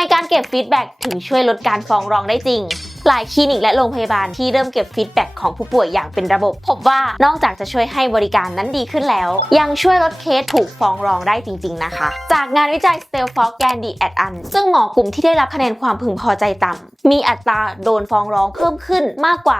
ไมการเก็บฟีดแบ็กถึงช่วยลดการฟ้องร้องได้จริงหลายคลินิกและโรงพยาบาลที่เริ่มเก็บฟีดแบ็กของผู้ป่วยอย่างเป็นระบบ พบว่านอกจากจะช่วยให้บริการนั้นดีขึ้นแล้ว ยังช่วยลดเคสถูกฟ้องร้องได้จริง ๆ นะคะ จากงานวิจัย s t e l f o g Gandy et al ซึ่งหมอกลุ่มที่ได้รับคะแนนความพึงพอใจต่ำมีอัตราโดนฟ้องร้องเพิ่มขึ้นมากกว่า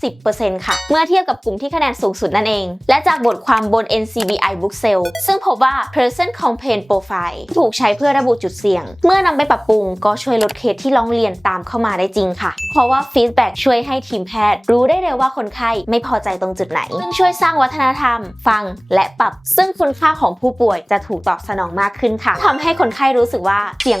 110%ค่ะ เมื่อเทียบกับกลุ่มที่คะแนนสูงสุดนั่นเอง และจากบทความบน NCBI Book Sale ซึ่งพบว่า Person Complaint Profile ถูกใช้เพื่อระบุจุดเสี่ยง เมื่อนำไปปรับปรุงก็ช่วยลดเคสที่ร้องเรียนตามเข้ามาได้จริงค่ะเพราะว่าฟีดแบ็กช่วยให้ทีมแพทย์ รู้ได้เร็วว่าคนไข้ไม่พอใจตรงจุดไหน ซึ่งช่วยสร้างวัฒนธรรม ฟังและปรับ ซึ่งคุณค่าของผู้ป่วยจะถูกตอบสนองมากขึ้นค่ะทำให้คนไข้รู้สึกว่าเสียง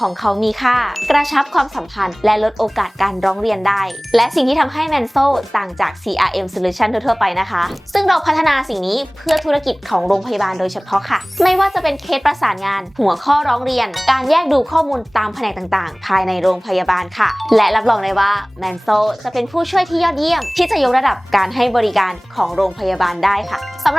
ของเขามีค่า กระชับความสัมพันธ์ และลดโอกาสการร้องเรียนได้ และสิ่งที่ทำให้ m a n s o ต่างจาก CRM Solution ทั่วๆไปนะคะ ซึ่งเราพัฒนาสิ่งนี้เพื่อธุรกิจของโรงพยาบาลโดยเฉพาะค่ะ ไม่ว่าจะเป็นเคสประสานงาน หัวข้อร้องเรียน การแยกดูข้อมูลตามแผนกต่างๆ ภายในโรงพยาบาลค่ะ และรับรองได้ว่า m a n s o จะเป็นผู้ช่วยที่ยอดเยี่ยม ที่จะยกระดับการให้บริการของโรงพยาบาลได้ค่ะสำห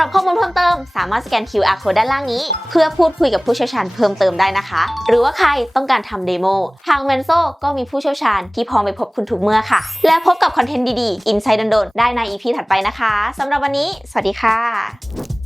รับข้อมูลเพิ่มเติม สามารถสแกน QR code ด้านล่างนี้ เพื่อพูดคุยกับผู้เชี่ยวชาญเพิ่มเติมได้นะคะ หรือว่าใครต้องการทำเดโมทาง m a n s o ก็มีผู้เชี่ยวชาญที่พร้อมไปพบคุณทุกเมื่อค่ะ และพบกับคอนเทนต์ดีๆอินไซด์โดนๆได้ใน EP ถัดไปนะคะสำหรับวันนี้ สวัสดีค่ะ